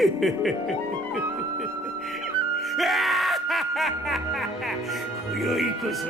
今宵こそ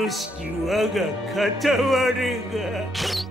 愛しき我が片割れが。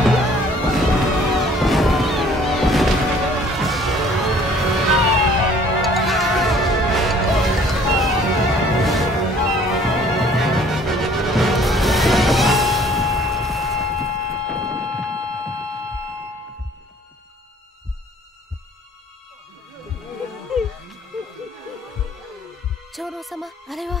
長老様あれは。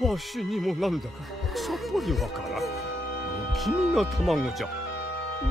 わしにもなんだかさっぱりわからん。不気味な卵じゃ。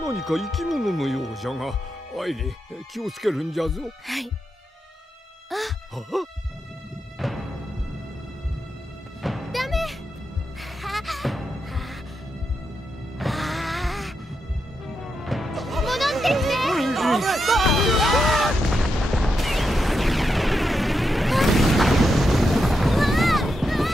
何か生き物のようじゃが。アイリン気をつけるんじゃぞ。はい。あ？ダメ。戻ってきて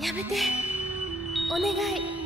やめて。お願い。